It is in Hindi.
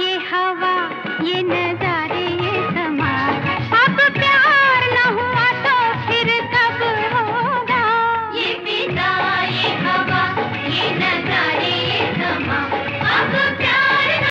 ये हवा ये न